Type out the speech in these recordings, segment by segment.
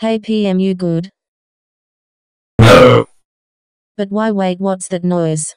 Hey PM you good? No. But why wait what's that noise?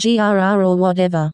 GRR or whatever.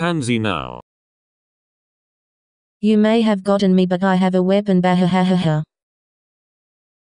Pansy now. You may have gotten me but I have a weapon bahahaha.